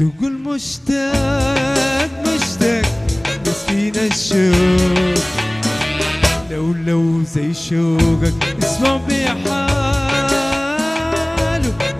بتقول مشتاق مشتاق مسكين الشوق لو لو زي شوقك اسمع بحاله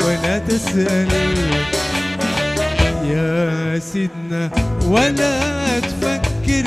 ولا تسأل يا سيدنا ولا تفكر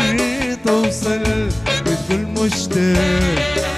توصل. بتقول مشتاق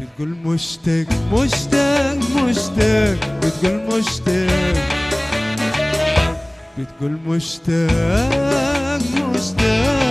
بتقول مشتاق مشتاق مشتاق. بتقول مشتاق. بتقول مشتاق مشتاق.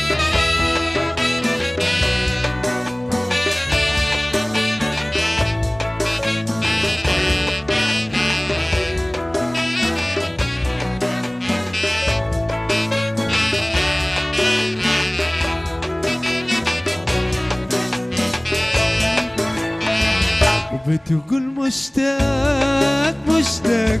وبتقول مشتاق مشتاق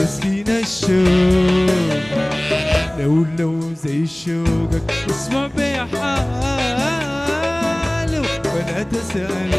مسكين الشوق. لو لو زي شوقك اسمع بحاله ولا تسأل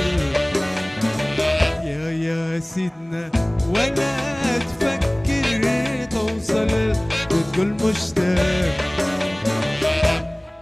يا يا سيدنا ولا تفكر توصل بتقول مشتاق.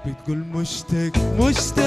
بتقول مشتاق مشتاق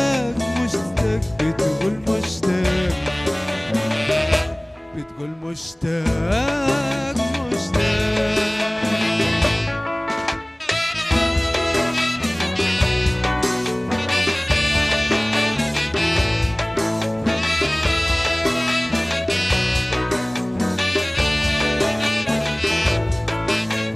بتقول مشتاق.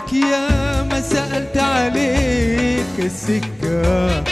غيابك يا ما سألت عليك السكة.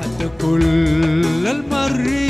حتى كل المرين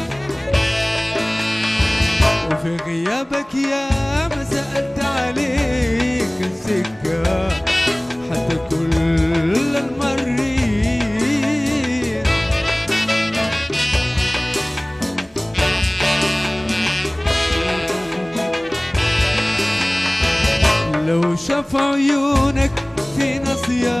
شاف عيونك في نصيا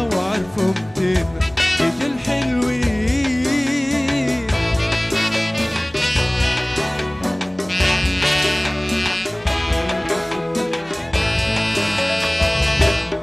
وعرفوا متين بيت الحلوين.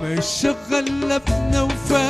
مش غلبنا وفاتنا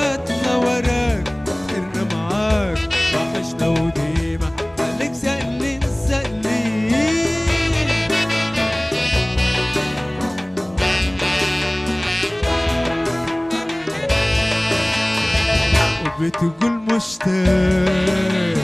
وبتقول مشتاق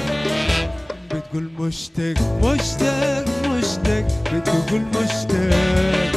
بتقول مشتاق مشتاق مشتاق بتقول مشتاق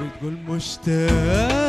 بتقول مشتاق.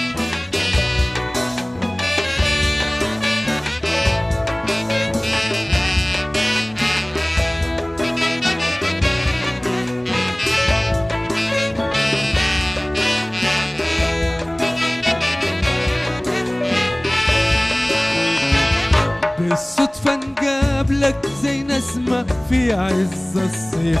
نسمة في عز الصيف.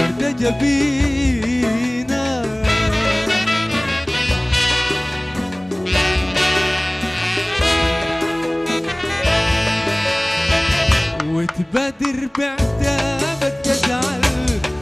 وردة جبينة. وتبادر بعتابك تزعل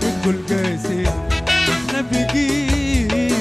وتقول قاسي إحنا بقينا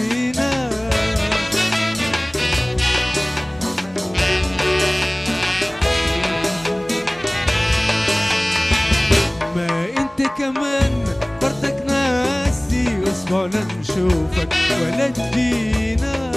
لا نشوفك ولا تجينا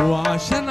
وعشان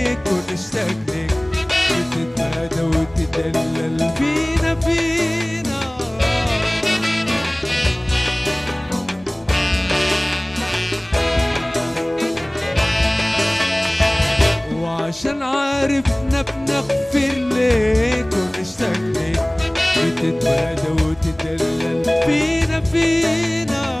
بتتبادى وتدلل فينا فينا.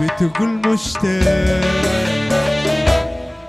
بتقول مشتاق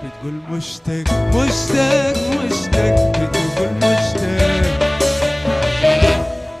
بتقول مشتاق مشتاق مشتاق. بتقول مشتاق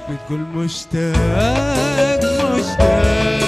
بتقول مشتاق مشتاق.